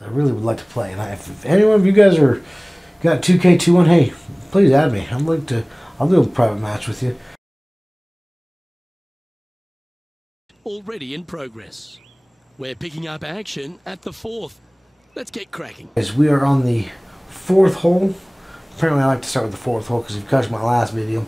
I really would like to play. And I, if, if anyone of you guys are got 2K21, hey, please add me. I'd like to. I'll do a private match with you. already in progress. We're picking up action at the fourth. Let's get cracking. As we are on the fourth hole. Apparently, I like to start with the fourth hole because if you catch my last video,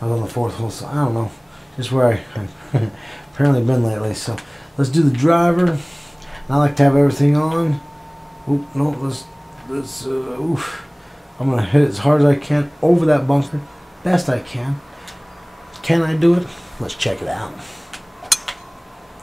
I was on the fourth hole. So I don't know, just where I apparently been lately. So let's do the driver. I like to have everything on. Oop, no, let's let's. Uh, oof. I'm gonna hit it as hard as I can over that bunker, best I can. Can I do it? Let's check it out.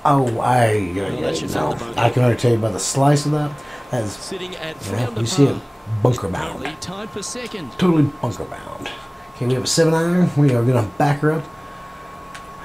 Oh, I, yeah, Well, yeah, that should no. fill the bunker. I can already tell you by the slice of that. Is, Sitting at you, know, you see it bunker bound. Tied for second. Totally bunker bound. Okay, we have a seven iron. We are gonna back her up.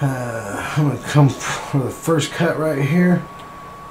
Uh, I'm gonna come for the first cut right here.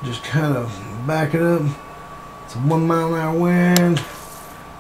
Just kind of back it up. It's a one mile an hour wind.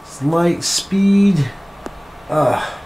It's light speed. Uh,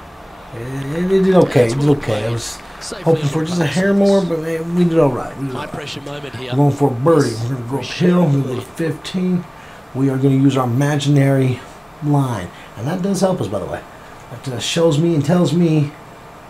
it, it did okay. It did okay. I was hoping for just a hair more, but man, we did all right. We did all High right. pressure moment here. We're going for a birdie. We're going to go uphill. We're going to go to 15. We are going to use our imaginary line. And that does help us, by the way. That uh, shows me and tells me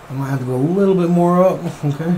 I might have to go a little bit more up. Okay.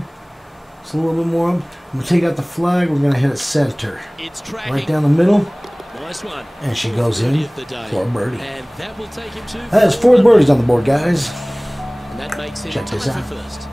It's a little bit more up. I'm going to take out the flag. We're going to hit it center. It's. Right down the middle. Nice one. And she goes in Birdie of the day. for a birdie. And that will take him to That is four birdies on the board, guys. And that makes him Check this out. first.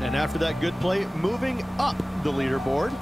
And after that good play, moving up the leaderboard.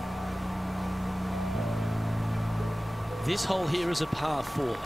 This hole here is a par four.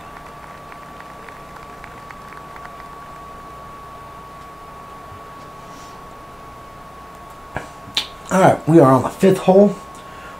All right, we are on the fifth hole,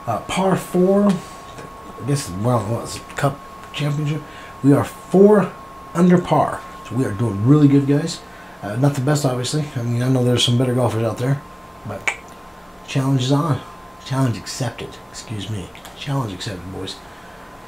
uh, par four. I guess is it, Cup Championship. We are four under par, so we are doing really good, guys. Uh, not the best, obviously. I mean, I know there's some better golfers out there, but challenge is on. Challenge accepted. Excuse me. Challenge accepted, boys.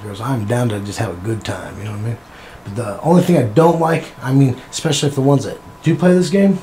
Girls, I'm down to just have a good time. You know what I mean? But the only thing I don't like, I mean, especially if the ones that do play this game,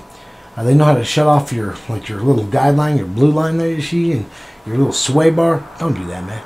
uh, they know how to shut off your like your little guideline, your blue line there you see, and your little sway bar. Don't do that, man.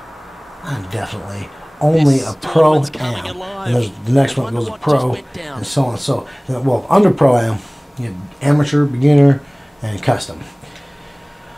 I'm definitely only This a pro am. And the next one goes what pro, just went down. and so on. So, uh, well, under pro am, you have amateur, beginner, and custom.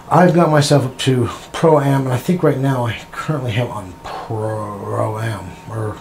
I've got myself up to pro am, and I think right now I currently have on pro am, or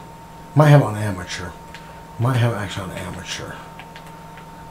might have on amateur. Might have actually on amateur.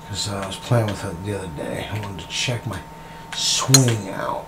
Because uh, I was playing with it the other day. I wanted to check my swing out.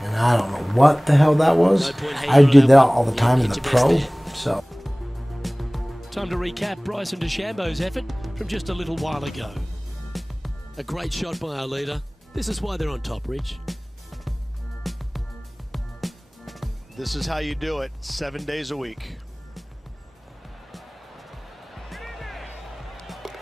And I don't know what the hell that was. No point hanging I do that that all the time in the pro. So Time to recap Bryson DeChambeau's effort from just a little while ago. A great shot by our leader. This is why they're on top, Rich. This is how you do it seven days a week.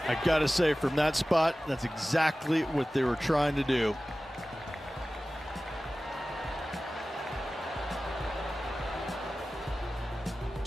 I gotta say, from that spot, that's exactly what they were trying to do.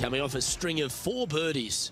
Coming off a string of four birdies.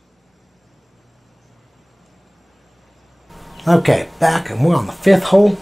Okay, back and we're on the fifth hole.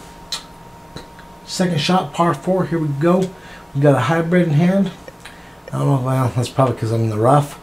Second shot, par four. Here we go. We got a hybrid in hand. I don't know. Well, that's probably because I'm in the rough.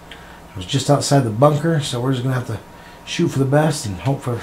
I was just outside the bunker, so we're just gonna have to shoot for the best and hope for,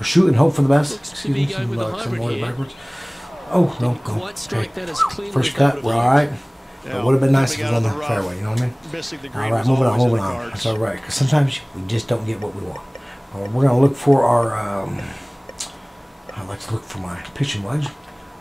or shoot and hope for the best. Looks to be some, uh, some backwards. Oh no! Didn't no. quite strike Okay. that as cleanly First cut, we're all right. Yeah, It would have been nice if it was on the fairway. You know what I mean? All right, moving on, moving on. That's all right. Because sometimes we just don't get what we want. Uh, we're gonna look for our. Um, I like to look for my pitching wedge.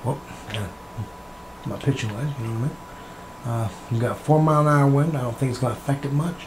Well, yeah, my pitching wedge. You know what I mean? Uh, we got four mile an hour wind. I don't think it's gonna affect it much.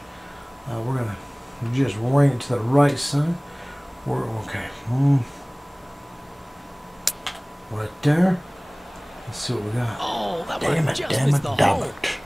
Uh, we're gonna just ring it to the right side. We're okay. Mm. Right there. Let's see what we got. That Damn one it! just Damn missed it! the Damn hole. it!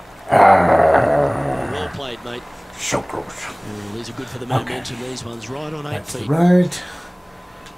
Well played, mate. So close. Oh, these are good for the Okay. momentum. These ones right on eight That's the feet. right.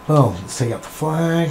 Well, let's take out the flag.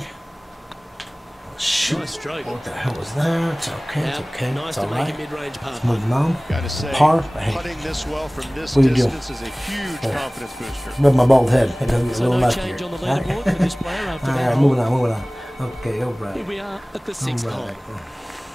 Shoot. Nice stroke. What the hell was that? Okay, it's okay. nice it's to all make right. a mid-range par. On. Gotta say, Par, hey. this well from this What do you do? distance is a huge Yeah. confidence booster. Rub my bald head. It doesn't get a little no left change here. on the leaderboard for this player after All that right, moving on, moving on. Okay, all right. Here we are at the All sixth hole.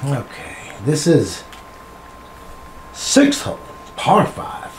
Okay, this is sixth hole, par five.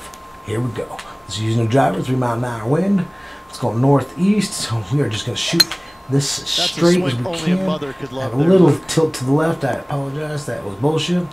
Here we go. Let's use no driver, three mile an hour wind. It's going northeast, so we are just going to shoot this a straight as we a can. mother could love Have a there. little tilt to the left. I apologize. That was bullshit.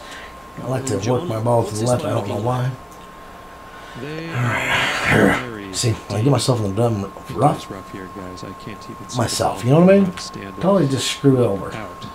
I like to work my ball to the left. I don't know why. Are See, I get myself in the dumb rough, rough here, guys. I can't even see Myself, you know what I mean? Totally just screw it over. out.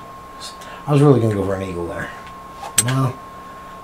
I was really gonna go for an eagle there. Now,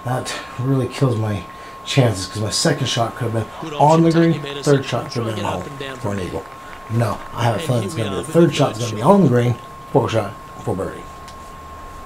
that really kills my chances because my second shot could have been on the green, third shot could have to been get home up and down for an eagle. No, I have a feeling it's gonna be the third shot's gonna be on the green, fourth shot for birdie.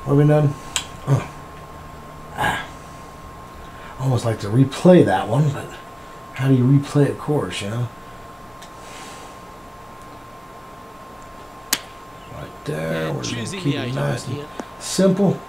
What have we done? Oh. Ah. Almost like to replay that one, but how do you replay a course, you know? Right there, we're gonna keep it nice and. Simple.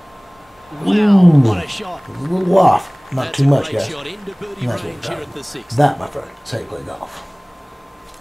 Wow, Ooh. what a shot. A little off, not That's too much, guys. shot into birdie Nice here at the. That, my friend, is how you play golf.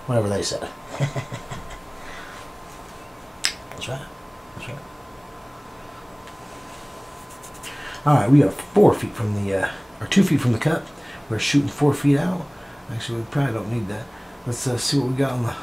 Whatever they say. That's right. That's right. All right, we are four feet from the, uh, or two feet from the cup. We're shooting four feet out. Actually, we probably don't need that. Let's uh, see what we got on the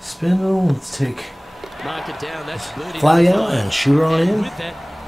spindle. Let's take fly out five. and shoot her on in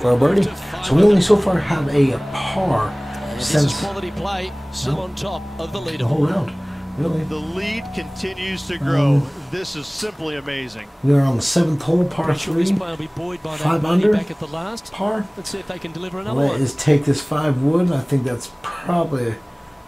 for a birdie. So we only so far have a par since quality play, still No. on top of the the whole round. Really, The lead continues to grow. Um, this is simply amazing. we are on the seventh hole, par Pretty sure this three. Will be buoyed by that Five birdie under. back at the last. Par. Let's see if they can deliver another Let one. us take this five wood. I think that's probably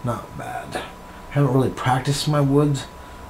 not bad. I Haven't really practiced my woods,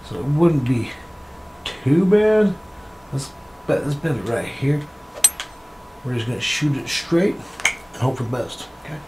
so it wouldn't be too bad. Let's bet let's bet it right here. We're just gonna shoot it straight and hope for the best. Okay.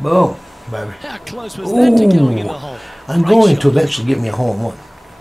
Boom, baby. How close was that to going in Ooh. the hole? I'm Great going shot. to eventually get me a hole in one.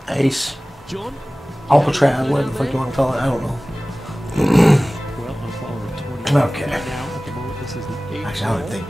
Ace, John? Alcatraz, whatever the fuck you want to call it. I don't know. Well, I'm following 20. Okay. Right now, at the moment, this is the eighth Actually, I don't think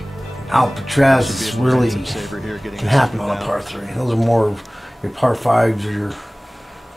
Alcatraz Should is able to take really some saver here, getting can happen on a par three. Those are more of your par fives or your.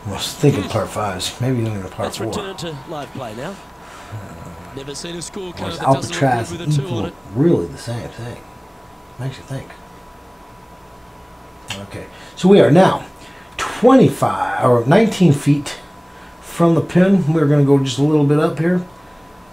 I was thinking par fives, maybe even a par Let's four. return to live play now. Never seen a Or scorecard is that doesn't Alcatraz good with a equal really the same thing? Makes you think. Okay, so we are now 25 or 19 feet from the pin. We're going to go just a little bit up here,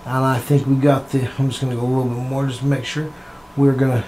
and I think we got the. I'm just going to go a little bit more just to make sure. We're going to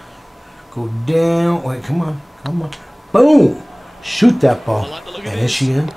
go down. Wait, come on, come on, boom! Shoot that ball, like the look of and is she in?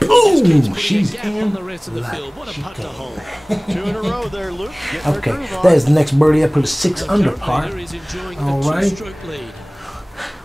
Boom! She's in. the rest of the field. What a she putt to hole. Two in a row there, Luke. Okay, that is the next birdie. I put a six under par. leader is enjoying All right.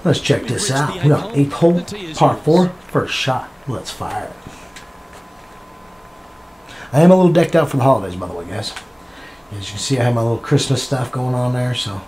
Let's check this out. We got eighth hole. hole, The tee is par four, first shot. Let's fire it. I am a little decked out for the holidays, by the way, guys. As you can see, I have my little Christmas stuff going on there, so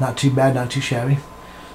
not too bad, not too shabby.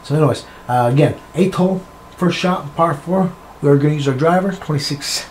So, anyways, uh, again, eighth hole, first shot, par four. We are going to use our driver, 26.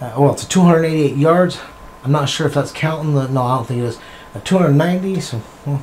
Uh, well, it's a 288 yards. I'm not sure if that's counting the. No, I don't think it is. Uh, 290. So, well,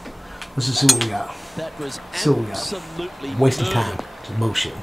let's just see what we got. That was So we got absolutely wasting murdered. time. Just bullshit.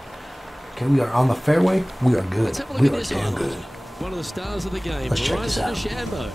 Okay, we are on the fairway. We are good. Let's have a look We are damn highlight. good. One of the stars of the game, Let's check this Bryson out. DeChambeau.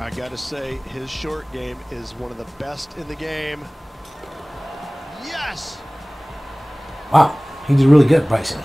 I got to say, his short game is one of the best in the game. Yes! Wow, he did really good, Bryson.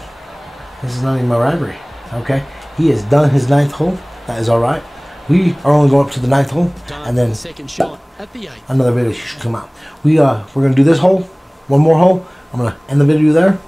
This is not even my rivalry. Okay, he has done his ninth hole. That is all right. We are only going up to the ninth hole, and then second shot at the eighth. another video should come out. We uh, we're gonna do this hole, one more hole. I'm gonna end the video there,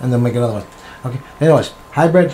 and then make another one. Okay. Anyways, hybrid,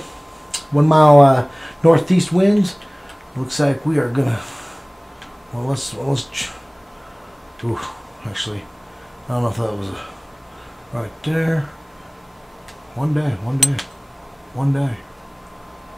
one mile uh, northeast winds. Looks like we are gonna. Well, let's well, let's. Ooh, actually, I don't know if that was right there. One day, one day, one day.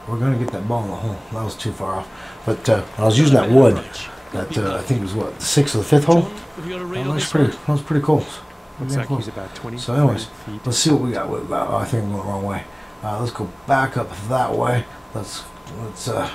We're gonna get that ball in the hole. That was too far off. But uh, I was using that wood. That uh, I think it was what the sixth or the fifth hole. John, have you got a read That was pretty. one? That was pretty close. Looks like close. he's about 20 So anyways, feet. Let's see what we got. With, uh, I think I'm going the wrong way. Uh, let's go back up that way. Let's let's. Uh,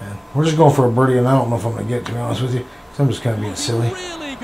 and we're just going for a birdie, and I don't know if I'm gonna get. To be honest with you, 'cause I'm just kind of being silly. Really.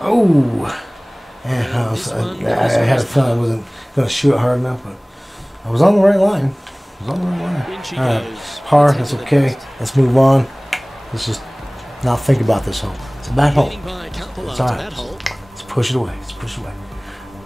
Oh, and I, was, I, I had a feeling I wasn't gonna shoot hard enough, but I was on the right line. I was on the right line. All right, par. That's okay. Let's move on. Let's just not think about this hole. It's a bad hole. Leading by a couple It's all right. Let's push it away. Let's push it away.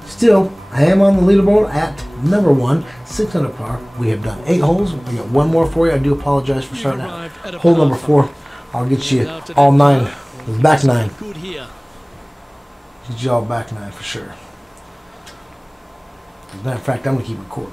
Still, I am on the leaderboard at number one, six under par. We have done eight holes. I got one more for you. I do apologize for starting out. Hole number four. I'll get you all nine, back nine. Get you all back nine for sure. As a matter of fact, I'm gonna keep recording.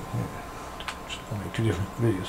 I'll make two different videos.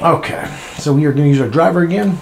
Okay, so we are gonna use our driver again.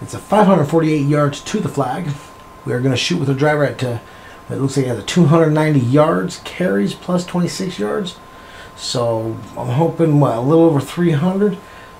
It's a 548 yards to the flag. We are gonna shoot with a driver at. Uh, it looks like it has a 290 yards, carries plus 26 yards. So I'm hoping what, a little over 300.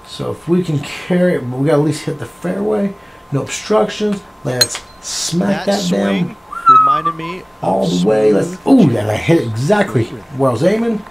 So if we can carry it, we got to at least hit the fairway. No obstructions. Let's smack that, swing down reminded me all the way. Let's. Ooh, and I hit it exactly where I was aiming.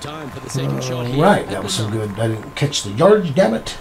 Time for the second shot here. right, that was the some good. I didn't catch the yardage. Damn it.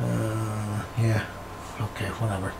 Uh, yeah. Okay, whatever.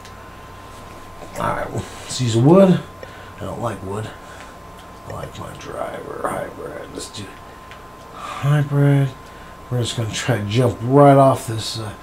All right, well, let's use wood. I don't like wood. I like my driver hybrid. Let's do hybrid. We're just gonna try to jump right off this uh,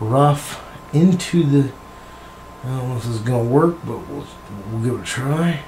rough into the. I don't know if this is gonna work, but we'll, we'll give it a try.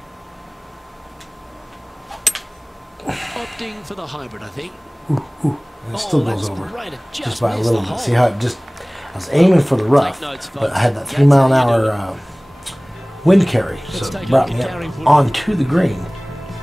Opting for the hybrid, I think. And it still oh, goes over. It just, just by a little bit. See how it just, I was aiming for the rough, notes, but. I had that three mile an how you do hour uh, wind carry, so it brought me up onto the green,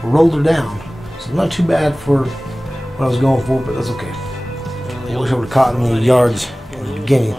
rolled her down. So not too bad for what I was going for, but that's okay. I wish I would have caught right yards in the beginning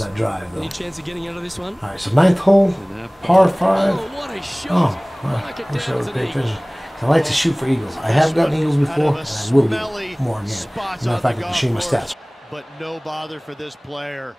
line that is. of that drive, though. Any chance of getting out of this one? All right, so ninth hole, par five. Oh, what a Oh, well, I wish I would as have an paid eagle. attention. I like to shoot for eagles. I have gotten eagles before, and I will be more again. As a matter of fact, I can show you my stats. But no bother for this player.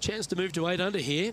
Chance to move to eight under here.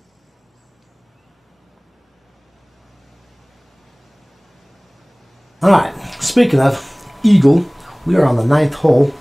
All right. Speaking of eagle, we are on the ninth hole,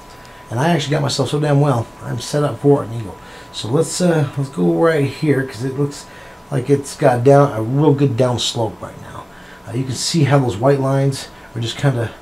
and I actually got myself so damn well. I'm set up for an eagle. So let's uh, let's go right here because it looks like it's got down a real good down slope right now. Uh, you can see how those white lines are just kind of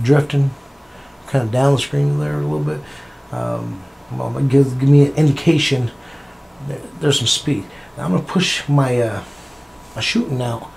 drifting, kind of down the screen there a little bit. Um, well, give me an indication that there's some speed. Now I'm gonna push my uh, my shooting out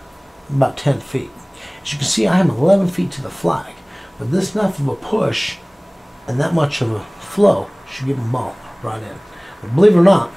about 10 feet. As you can see, I am 11 feet to the flag, but this enough of a push and that much of a flow should get them all right in. But believe it or not,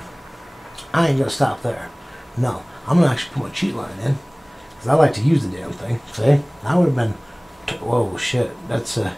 I ain't gonna stop there. No, I'm gonna actually put my cheat line in because I like to use the damn thing. See, that would have been. Whoa, shit! That's a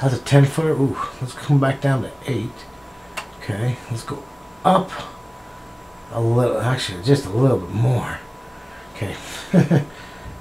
that's a 10 footer. Ooh, let's come back down to eight. Okay, let's go up a little. Actually, just a little bit more. Okay.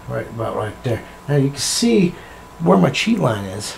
right about right there. Now you can see where my cheat line is.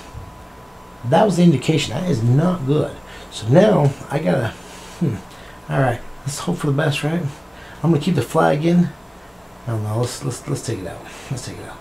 That was the indication. That is not good. So now I gotta. Hmm, all right, let's hope for the best, right? I'm gonna keep the flag in. No, no, let's let's let's take it out. Let's take it out.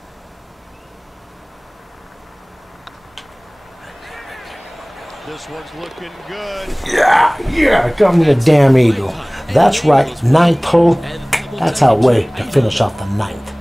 This one's looking good. Yeah, yeah, got me a damn eagle. That's right, ninth hole. That's our way to finish off the ninth,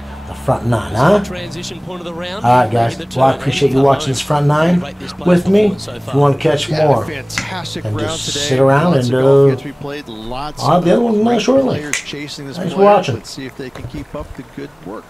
front nine, huh? Transition point of the round. All right, guys. Well, I appreciate you watching this front nine with me. If you want to catch more, fantastic And just sit around and, of golf uh, gets replayed. Lots I'll have of the other one great shortly. players chasing this Thanks for watching. Let's see if they can keep up the good work.